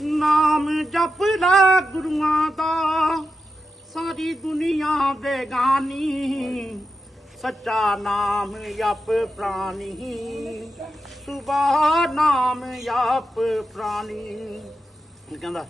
ਨਾਮ ਜਪ ਲੈ ਗੁਰੂਆਂ ਦਾ। ਸਾਰੀ ਦੁਨੀਆ ਬੇਗਾਨੀ ਸੱਚਾ ਨਾਮ ਜਪ ਪ੍ਰਾਨੀ। ਸੁਭਾ ਨਾਮ ਜਪ ਪ੍ਰਾਨੀ। ਕਹਿੰਦਾ,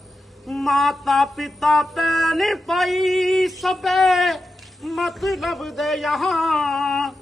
ਮਾਤਾ ਪਿਤਾ ਤੈਨੇ ਪਾਈ ਸਭੇ, ਮਤਲਬ ਦੇ ਯਹਾਂ।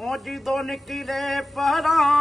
ਉਹ ਜਦੋਂ ਨਿਕਲੇ ਪਰਾਨ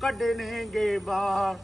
ਕੱਢਣੇ ਗੇ ਬਾਹਰ।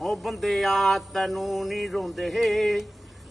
ਉਹ ਬੰਦਿਆ ਤੈਨੂੰ ਨਹੀਂ ਰੋਂਦੇ,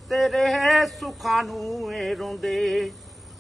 ਤੇਰੇ ਸੁਖਾਂ ਨੂੰ ਏ ਰੋਂਦੇ।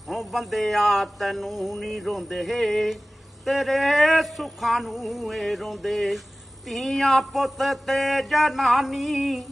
ਉਹ ਬੰਦਿਆ ਤੈਨੂੰ ਨਹੀਂ ਰੋਂਦੇ, ਤੇਰੇ ਸੁਖਾਂ ਨੂੰ ਏ ਰੋਂਦੇ। ਧੀਆਂ ਪੁੱਤ ਤੇ ਜਨਾਨੀ,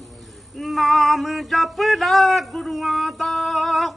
ਨਾਮ ਜਪ ਲੈ ਗੁਰੂਆਂ ਦਾ।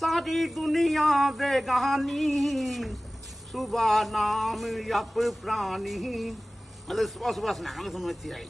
ਸਾਰੀ ਦੁਨੀਆ ਬੇਗਾਨੀ, ਸੁਬਾ ਨਾਮ ਜਪ ਪ੍ਰਾਨੀ। هذا يصبر اصبر نعم مثل ما تيعي